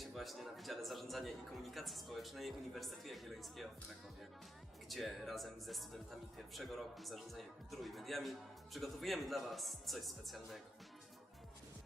się właśnie na Wydziale Zarządzania i Komunikacji Społecznej Uniwersytetu Jagiellońskiego w Krakowie, gdzie razem ze studentami pierwszego roku Zarządzania Kulturą i Mediami przygotowujemy dla Was coś specjalnego.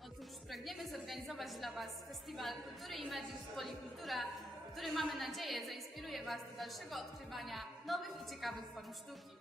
Otóż pragniemy zorganizować dla Was Festiwal Kultury i Mediów Polikultura, który mamy nadzieję zainspiruje Was do dalszego odkrywania nowych i ciekawych form sztuki.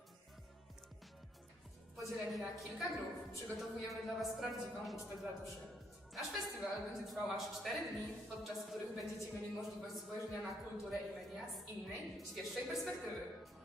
Podzieleni na kilka grup, przygotowujemy dla Was prawdziwą ucztę dla duszy. Nasz festiwal będzie trwał aż 4 dni, podczas których będziecie mieli możliwość spojrzenia na kulturę i media z innej, świeższej perspektywy.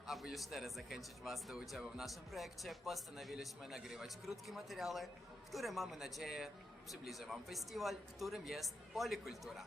Aby już teraz zachęcić Was do udziału w naszym projekcie, postanowiliśmy nagrywać krótkie materiały, które mamy nadzieję przybliżą Wam festiwal, którym jest Polikultura.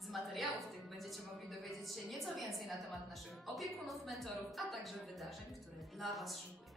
Z materiałów tych będziecie mogli dowiedzieć się nieco więcej na temat naszych opiekunów, mentorów, a także wydarzeń, które dla Was szykujemy.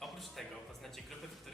Oprócz tego poznacie grupy, w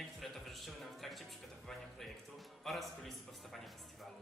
wydarzenia, które towarzyszyły nam w trakcie przygotowywania projektu oraz kulisy powstawania festiwalu.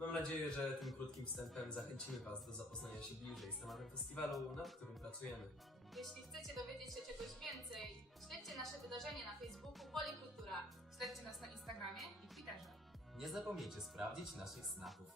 Mam nadzieję, że tym krótkim wstępem zachęcimy Was do zapoznania się bliżej z tematem festiwalu, nad którym pracujemy. Jeśli chcecie dowiedzieć się czegoś więcej, śledźcie nasze wydarzenie na Facebooku Polikultura. Śledźcie nas na Instagramie i Twitterze. Nie zapomnijcie sprawdzić naszych snapów.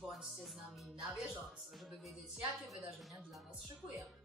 Bądźcie z nami na bieżąco, żeby wiedzieć, jakie wydarzenia dla Was szykujemy.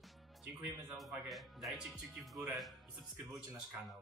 Dziękujemy za uwagę, dajcie kciuki w górę i subskrybujcie nasz kanał.